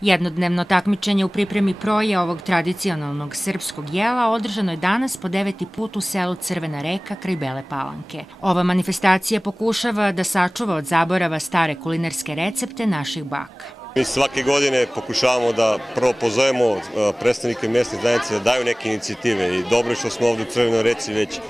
Jednodnevno takmičenje u pripremi proje ovog tradicionalnog srpskog jela održano je danas po deveti put u selu Crvena reka kraj Bele Palanke. Ova manifestacija pokušava da sačuva od zaborava stare kulinarske recepte naših baka. Mi svake godine pokušavamo da prvo pozovemo predstavnike mesne zajednice da daju neke inicijative i dobro je što smo ovde u Crvenoj reci već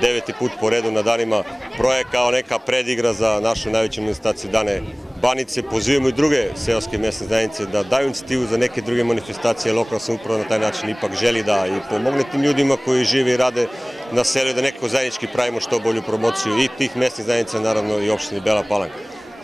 deveti put po redu na danima proje kao neka predigra za našu najveću manifestaciju Dane Banice. Pozivamo i druge seoske mesne zajednice da daju inicijativu za neke druge manifestacije. Lokalna samouprava na taj način ipak želi da i pomogne tim ljudima koji žive i rade na selu da nekako zajednički pravimo što bolju promociju i tih mesnih zajednica, naravno i opštine Bela Palanka.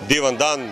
Divan dan,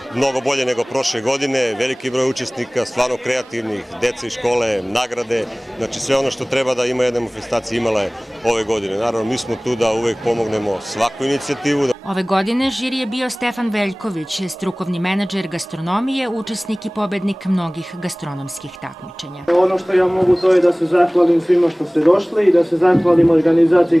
mnogo bolje nego prošle godine, veliki broj učesnika, stvarno kreativnih, deca iz škole, nagrade, znači sve ono što treba da ima jedna manifestacija imala je ove godine. Naravno, mi smo tu da uvek pomognemo svaku inicijativu. Ove godine žiri je bio Stefan Veljković, strukovni menadžer gastronomije, učesnik i pobednik mnogih gastronomskih takmičenja. Ono što ja mogu to je da se zahvalim svima što ste došli i da se zahvalim organizaciji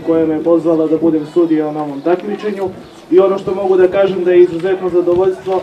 koja me pozvala da budem sudija na ovom takmičenju i ono što mogu da kažem da je izuzetno zadovoljstvo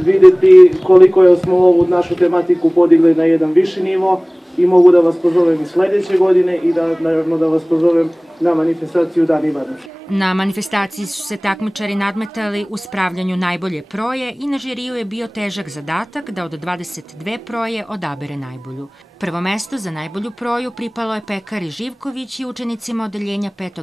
videti koliko smo ovu našu tematiku podigli na jedan viši nivo i mogu da vas pozovem i sledeće godine i da naravno da vas pozovem na manifestaciju Dan Ivana. Na manifestaciji su se takmičari nadmetali u spravljanju najbolje proje i na žiriju je bio težak zadatak da od 22 proje odabere najbolju. Prvo mesto za najbolju proju pripalo je pekari Živković i učenicima odeljenja 5.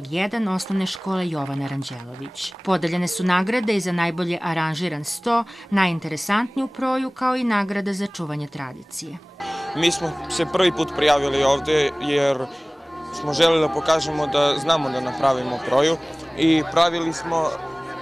1 osnovne škole Jovana Ranđelović. Podeljene su nagrade i za najbolje aranžiran sto, najinteresantniju proju kao i nagrada za čuvanje tradicije. Mi smo se prvi put prijavili ovde jer smo želi da pokažemo da znamo da napravimo proju i pravili smo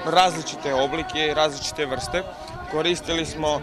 različite oblike i različite vrste. Koristili smo e,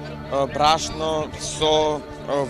brašno, so, e,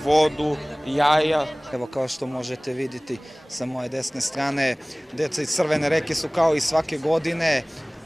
vodu, jaja. Evo kao što možete vidjeti sa moje desne strane, deca iz Crvene reke su kao i svake godine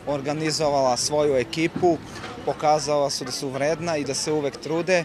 organizovala svoju ekipu, pokazala su da su vredna i da se uvek trude.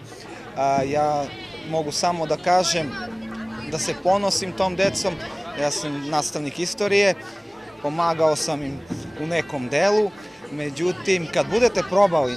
Ja mogu samo da kažem da se ponosim tom decom, ja sam nastavnik istorije, pomagao sam im u nekom delu, međutim kad budete probali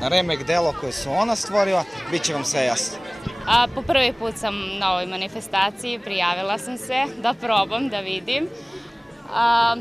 remek delo koje su ona stvorila, bit će vam sve jasno. A, po prvi put sam na ovoj manifestaciji, prijavila sam se da probam, da vidim. A,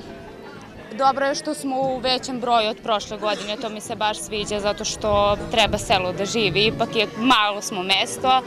Dobro je što smo u većem broju od prošle godine, to mi se baš sviđa zato što treba selo da živi, ipak je malo smo mesto.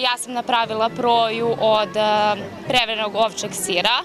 Ja sam napravila proju od preverenog ovčeg sira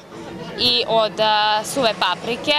i od suve paprike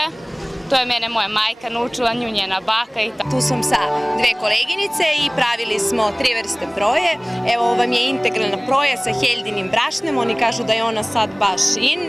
To je mene moja majka naučila, nju njena baka i tako. Tu sam sa dve koleginice i pravili smo tri vrste proje. Evo vam je integralna proja sa heldinim brašnem, oni kažu da je ona sad baš in.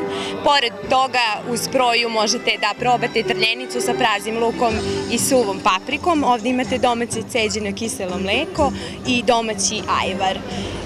Pored toga uz proju možete da probate trljenicu sa prazim lukom i suvom paprikom. Ovde imate domaće ceđeno kiselo mleko i domaći ajvar.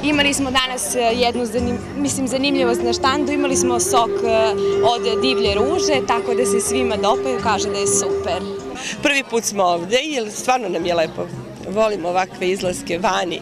Imali smo danas jednu zanim, mislim, zanimljivost na štandu, imali smo sok od divlje ruže, tako da se svima dopaju, kažu kaže da je super. Prvi put smo ovde i stvarno nam je lepo. Volimo ovakve izlaske vani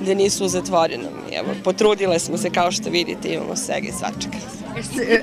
gde nisu u zatvorenom. Evo, potrudile smo se, kao što vidite, imamo svega i svačega.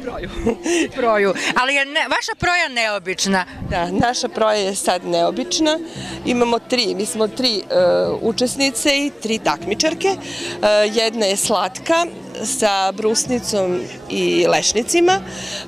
Proju. proju. Ali je vaša proja neobična. Da, naša proja je sad neobična. Imamo tri, mi smo tri uh, učesnice i tri takmičarke. Uh, jedna je slatka sa brusnicom i lešnicima.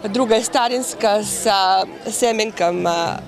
Druga je starinska sa semenkama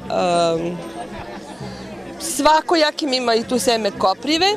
svakojakim, ima i tu seme koprive.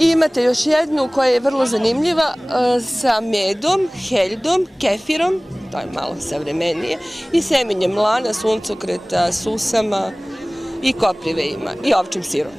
I imate još jednu koja je vrlo zanimljiva e, sa medom, heljdom, kefirom, to je malo savremenije, i semenjem lana, suncokreta, susama i koprive ima, i ovčim sirom.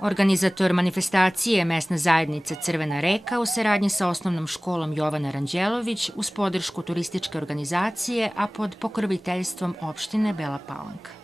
Organizator manifestacije mesna zajednica Crvena reka u saradnji sa osnovnom školom Jovana Ranđelović uz podršku turističke organizacije, a pod pokroviteljstvom opštine Bela Palanka.